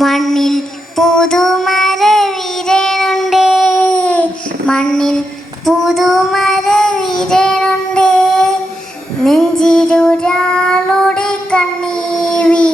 മണ്ണിൽ പുതുമര വീരനുണ്ടേ മണ്ണിൽ പുതുമര വീരനുണ്ടേ നെഞ്ചിലൊരാളുടെ കണ്ണീവി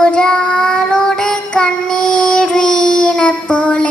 നെഞ്ചിലൊരാളുടെ കണ്ണീർ വീണപ്പോൾ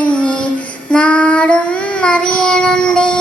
നാടും അറിയണുണ്ടേ.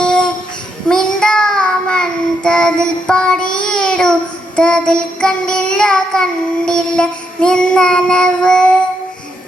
മിണ്ടാമൻ തതിൽ പാടി പാടിയിടുത്തതിൽ കണ്ടില്ല കണ്ടില്ല നിന്നനവ്.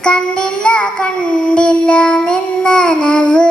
കണ്ടില്ല കണ്ടില്ല നിന്നനവ്.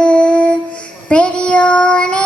പെരിയോനേ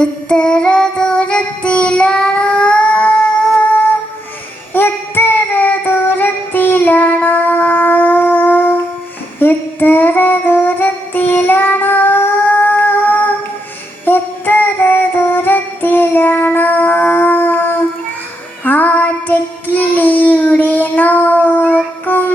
എത്ര എത്ര ദൂരത്തിലാണോ എത്ര ദൂരത്തിലാണോ ആറ്റക്കിളിയുടെ നോക്കും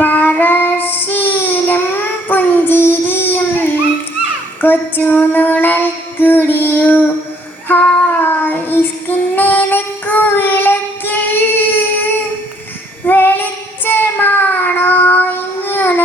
പറശീലും പുഞ്ചിരിയും കൊച്ചു നുണൽക്കുടിയു ഹായ്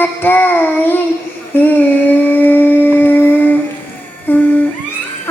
മത്തയിൽ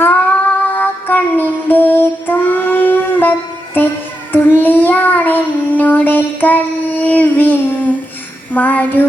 ആ കണ്ണിന്റെ തുമ്പത്തെ തുള്ളിയാണെന്നുടൽ കൽവിൻ മരു